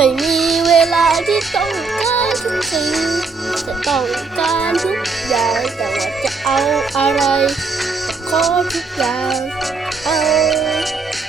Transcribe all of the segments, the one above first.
ไม่มีเวลาที่ต้องการทุกสิ่งจะต้องการทุกอย่างแต่ว่าจะเอาอะไรก็ขอทุกอย่างเอา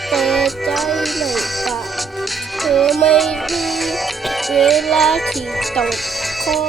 แต่ใจไม่ปากเธอไม่มีเวลาที่ต้องขอ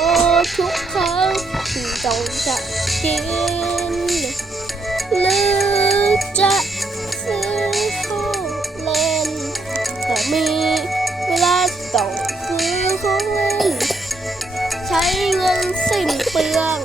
ทุกครั้งที่ต้องจะกินหรือจะซื้อของเล่นแต่มี ต้องซื้อของเล่นใช้เงินสิ้นเปลือง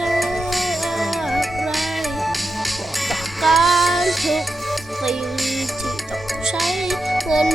ก็อะไรกับการทุกสิ่งที่ต้องใช้เงิน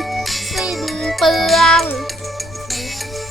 สิ้นเปลือง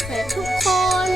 แต่ทุกคน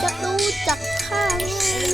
จะรู้จักค่าเงิน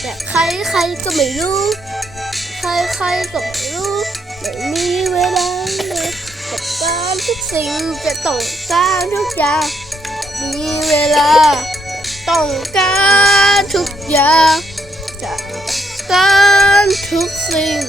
แต่ใครใครก็ไม่รู้ ใครใครก็ไม่รู้ไม่มีเวลาเลยามทุกสิ่งจะต้องการทุกอย่าง มีเวลา ต้องการทุกอย่างจะการทุกสิ่ง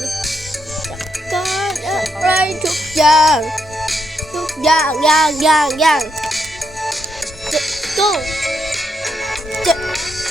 จะการอะไรทุกอย่าง ทุกอย่างอย่างอย่างอย่างจะก็ จะ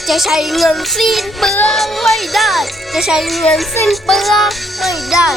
จะใช้เงินสิ้นเปลืองไม่ได้ จะใช้เงินสิ้นเปลืองไม่ได้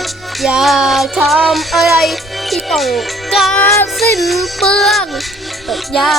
อย่าทำอะไรที่ต้องการสิ้นเปลือง อย่า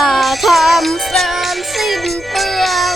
ทำการสิ้นเปลือง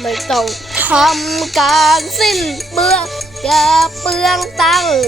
ไม่ต้องทำการสิ้นเปลืองอย่าเปลืองตังค์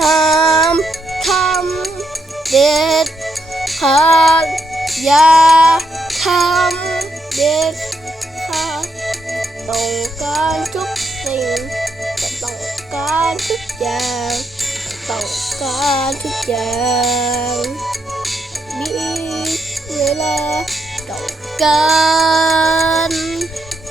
ห้ามทำเด็ดขาดอย่าทำ เด็ดค่ะต้องการทุกสิ่งจะต้อ